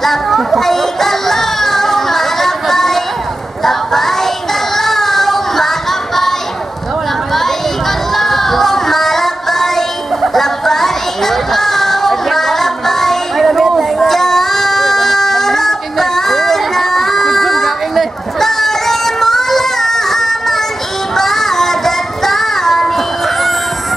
老公拍一个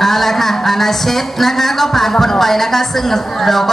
เอาละค่ะอาณาเชตนะคะก็ผ่านพ้นไปนะคะ ซึ่งเราก็